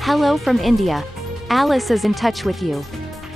Hello from India. Alice is in touch with you.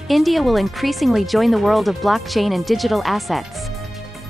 India will increasingly join the world of blockchain and digital assets.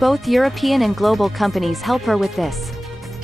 Both European and global companies help her with this.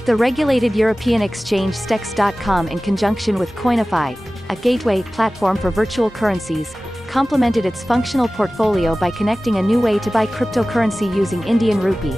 The regulated European exchange Stex.com in conjunction with Coinify, a gateway platform for virtual currencies, complemented its functional portfolio by connecting a new way to buy cryptocurrency using Indian rupee.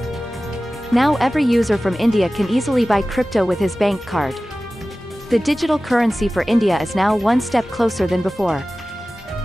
Now every user from India can easily buy crypto with his bank card. The digital currency for India is now one step closer than before.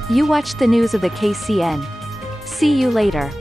You watched the news of the KCN. See you later.